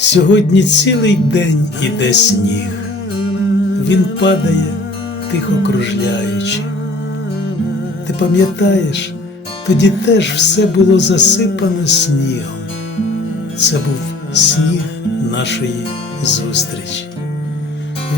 Сьогодні цілий день іде сніг, він падає, тихо кружляючи. Ти пам'ятаєш, тоді теж все було засипано снігом. Це був сніг нашої зустрічі.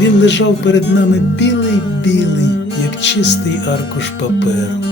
Він лежав перед нами білий-білий, як чистий аркуш паперу.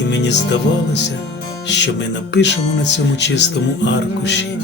І мені здавалося, що ми напишемо на цьому чистому аркуші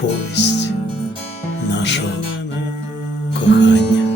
повість нашого кохання.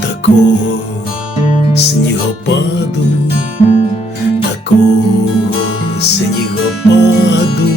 Такого снігопаду, такого снігопаду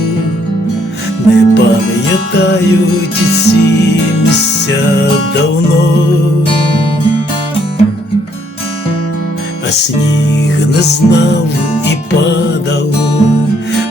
не пам'ятають ці місця давно, а сніг не знав і падав,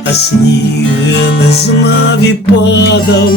а сніг не знав і падав,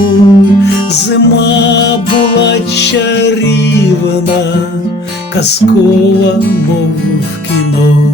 зима була чарівна, казкова, мов в кіно.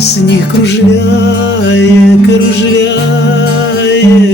Сніг кружляє, кружляє,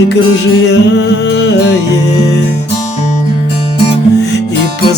кружляє, і по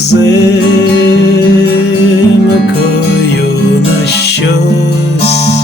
земкою на щось.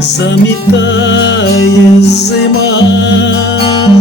Замітає зима,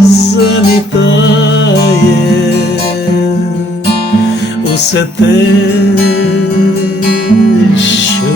замітає усе те, що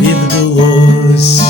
відбулось,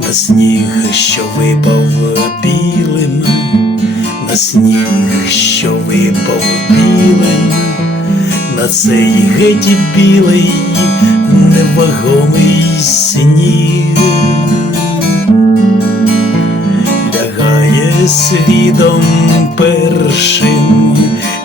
на сніг, що випав білим, на сніг, на цей геть білий, невагомий сніг лягає слідом першим,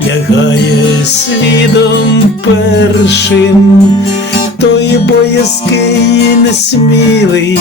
лягає слідом першим, той боязкий несмілий,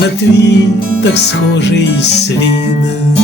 на твій так схожий слід.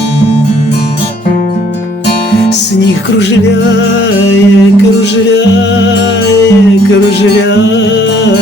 Сніг кружляє, кружляє, кружляє.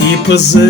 І по земкою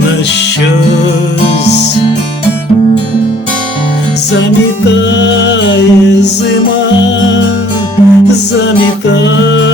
на щось замітає зима, замітає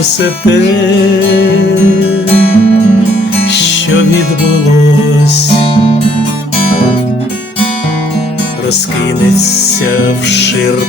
усе те,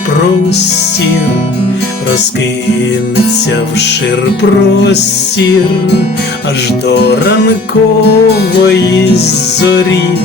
простір, розкинеться вшир простір, аж до ранкової зорі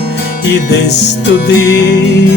і десь туди.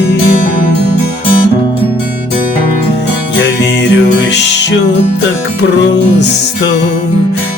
Я вірю, що так просто,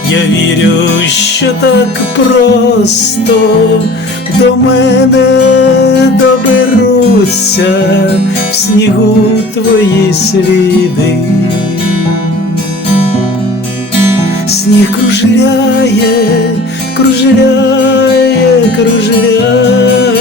я вірю, що так просто до мене доберуться в снігу твої сліди. Сніг кружляє, кружляє, кружляє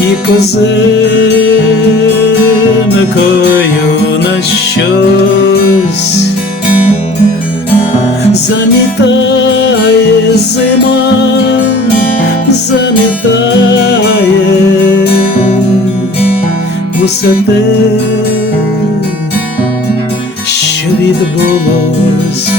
і по земкою на щось усе те, що відбулось.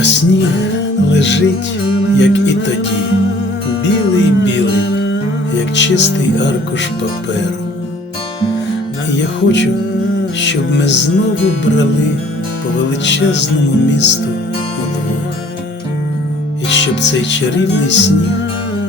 А сніг лежить, як і тоді, білий-білий, як чистий аркуш паперу. І я хочу, щоб ми знову брали по величезному місту щоб цей чарівний сніг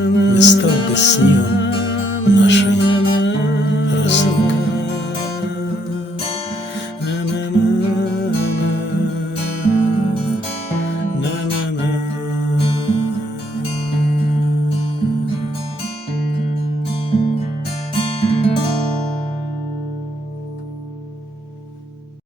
не став би снігом нашої